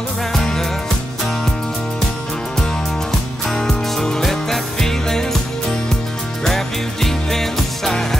So let that feeling grab you deep inside.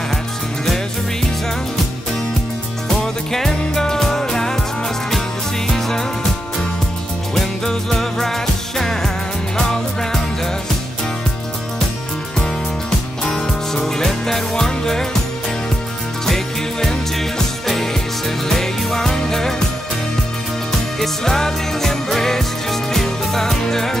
Its loving embrace, just feel the thunder